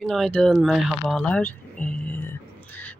Günaydın, merhabalar. Ee,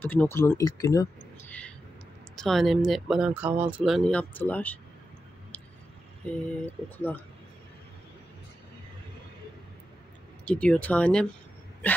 bugün okulun ilk günü. Tanemle Baran kahvaltılarını yaptılar. Ee, okula gidiyor tanem.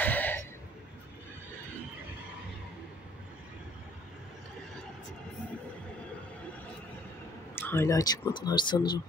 Hala çıkmadılar sanırım.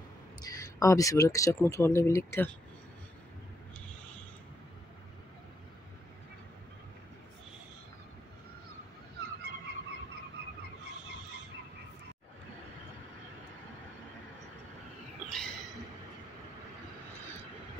Abisi bırakacak motorla birlikte.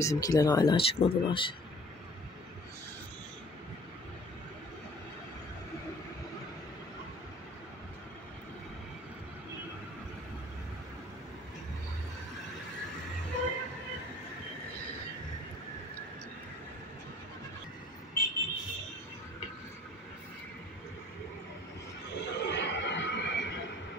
Bizimkiler hala çıkmadılar.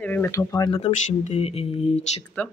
Evimi toparladım. Şimdi çıktım.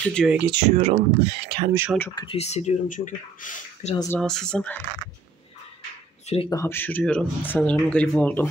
Stüdyoya geçiyorum. Kendimi şu an çok kötü hissediyorum çünkü biraz rahatsızım. Sürekli hapşuruyorum. Sanırım grip oldum.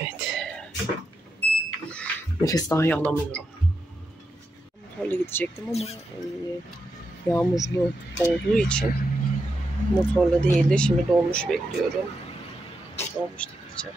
Evet. Nefes dahi alamıyorum. Motorla gidecektim ama e, yağmurlu olduğu için motorla değildi. Şimdi dolmuş bekliyorum. Dolmuş gideceğim.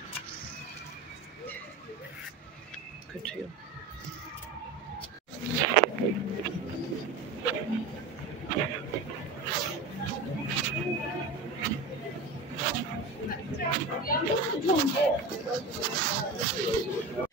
Kötüyüm.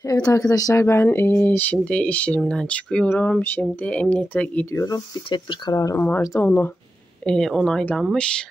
Evet arkadaşlar ben e, şimdi iş yerimden çıkıyorum. Şimdi emniyete gidiyorum. Bir tedbir kararım vardı. Onu e, onaylanmış.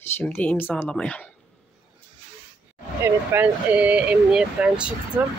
Şimdi imzalamaya. Evet ben e, emniyetten çıktım.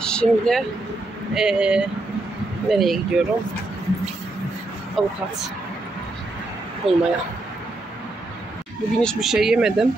Şimdi e, nereye gidiyorum? Avukat bulmaya. Bugün hiçbir şey yemedim.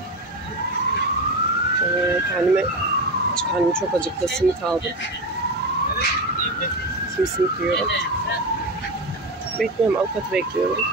E, kendime karnım çok acıktı. Simit aldım. Şimdi simit yiyorum. Bekliyorum. Avukatı bekliyorum.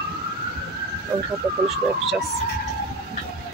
Avukatla konuşma yapacağız.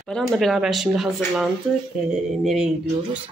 Baran'la beraber şimdi hazırlandı. E, nereye gidiyoruz?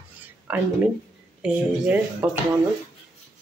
Annemin e, ve Batuhan'ın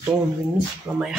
doğum gününü kutlamaya.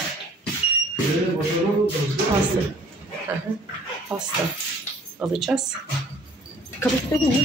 Pasta. Pasta alacağız. Kabuk dedin mi?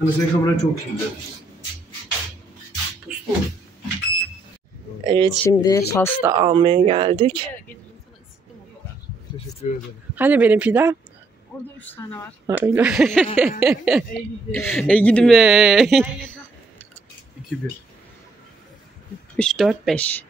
Ama senin kameran çok iyiydi. Evet şimdi pasta almaya geldik. Teşekkür ederim. Hani benim pidem? Orada üç tane var. Ha, öyle. Ey gidi. e gidime. 2-1. 3, 4, 5.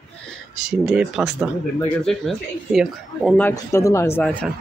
Şimdi pasta. Benimle gelecek mi? Yok. Onlar kutladılar zaten.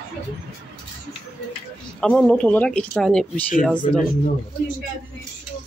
Ama not olarak iki tane bir şey yazdıralım.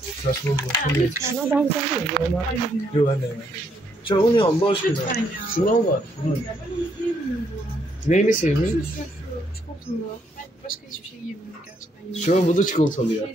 Saçma bu. Şuna değil mi? Yok anne. Çabuk ne Allah aşkına? Şundan var. Şundan. Neyini sevmiyor? Çikolatalı. Ben başka hiçbir şey yemiyorum gerçekten. Yemiyorum. Şu an bu da çikolatalı ya.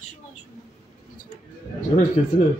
Şundan şundan. Şunu getirin.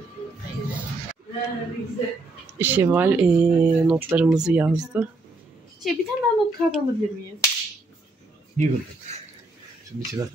Şevval e, notlarımızı yazdı. Şey bir tane daha not kağıdı alabilir miyiz? İyi dur. Şimdi içine at.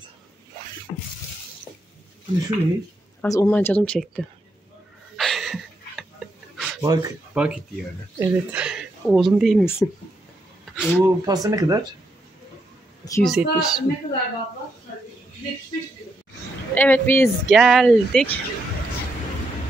Hani şu ne? Az ondan canım çekti. Bak, bak etti yani. Evet. Oğlum değil misin? Bu pasta ne kadar? 270. Ne kadar abla? 75 lira. Evet biz geldik.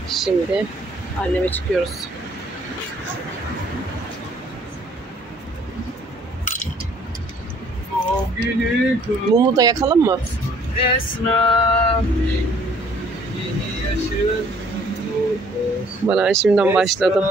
Şimdi anneme çıkıyoruz. Mumu da yakalım mı? Esra. Bana şimdiden başladım.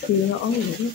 Şuraya alalım.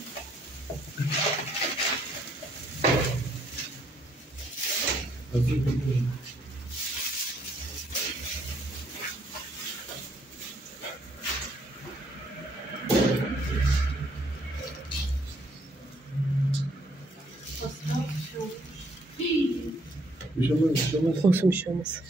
Кошем еще у нас.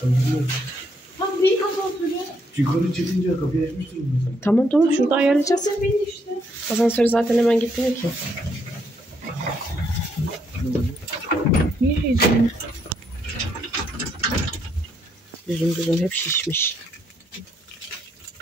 Там, Bak bir kafa oturuyor. Yukarı çıkınca kapıyı açmıştır mı sen? Tamam tamam şurada ayarlayacağız. İşte. Asansör zaten hemen gitmiyor ki. Niye heyecanlı? Düzüm düzüm hep şişmiş.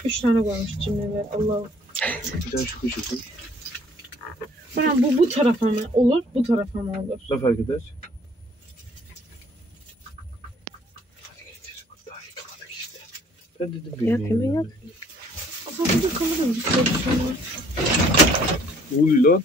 Üç tane koymuş cimriler. Allah'ım. Bir tane şu köşesi. Baran bu bu tarafa mı olur, bu tarafa mı olur? Ne fark eder? Daha yıkamadık işte. Ben dedim Yap, bilmiyorum. hemen yap. Ama bu kalırım. Bir şey düşünmem. Ne oluyor lan?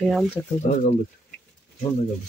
Ayağım takıldı. Daha kaldık. Sonra kaldık.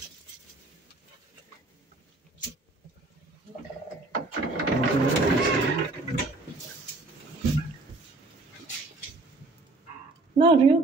Ne yapıyor?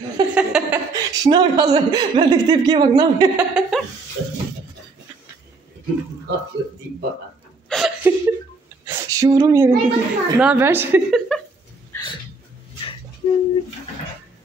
ne yapıyor? Bendeki tepkiye bak ne yapıyor? Şuurum yerinde değil. Ne haber?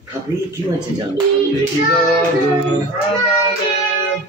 Kapıyı kim açacak? İyi ki doğdun anneanne.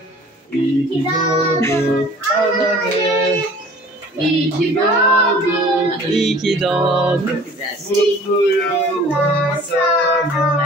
İyi ki doğdun. İyi ki doğdun. İyi ki doğdun. Mutlu yıllar sana.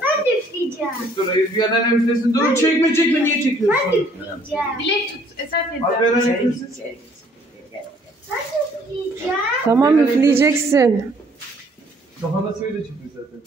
Söndüreyim bari. Üfleyeceğim. Dur hayır bir yandan üflesin. Dur çekme çekme niye çekiyorsun? Üfleyeceğim. Dilek tut. Al ben İçeri git, üflesin. Ben üfleyeceğim. Tamam üfleyeceksin. Kafanda suyu da çıktı zaten.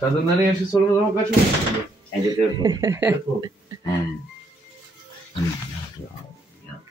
Kadınların yaşı sorun o zaman kaç olmuş şimdi? 54 oldu. Kaç oldu? Aman yavrum, yavrum.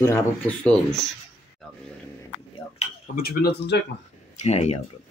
Dur ha bu puslu olmuş. Yavrularım benim yavrum. Bu çöpün atılacak mı? He yavrum.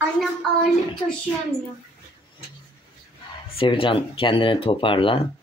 Annem ağırlık taşıyamıyor. Sevcan kendini toparla.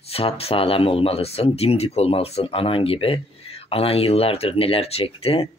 Sap sağlam olmalısın. Dimdik olmalısın anan gibi. Anan yıllardır neler çekti.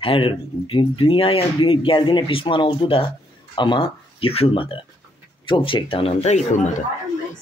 Her dü- dünyaya dü- geldiğine pişman oldu da ama yıkılmadı. Çok çekti anan da yıkılmadı.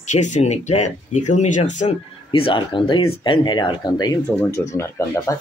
Kesinlikle yıkılmayacaksın. Biz arkandayız. Ben hele arkandayım. Çoluğun çocuğun arkanda bak.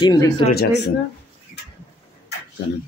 Dimdik duracaksın. Canım.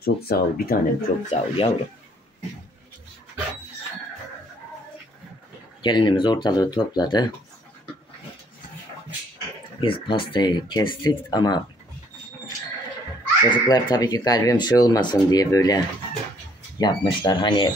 Çok sağ ol. Bir tanem çok sağ ol yavrum. Gelinimiz ortalığı topladı. Biz pastayı kestik ama çocuklar tabii ki kalbim şey olmasın diye böyle yapmışlar. Hani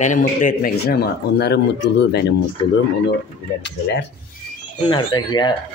beni mutlu etmek için ama onların mutluluğu benim mutluluğum. Onu bilemediler. Bunlar da ya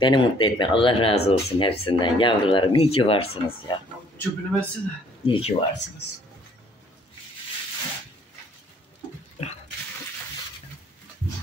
beni mutlu etme. Allah razı olsun hepsinden. Yavrularım iyi ki varsınız ya. Çöpünü versene. İyi ki varsınız.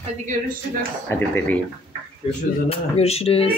Hadi görüşürüz. Hadi bebeğim. Görüşürüz ana. Görüşürüz.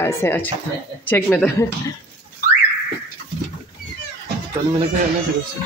Ay sen açıkta. Çekmedi. Canım ne kadar ne diyorsun?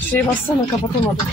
Şuraya bassana kapatamadım.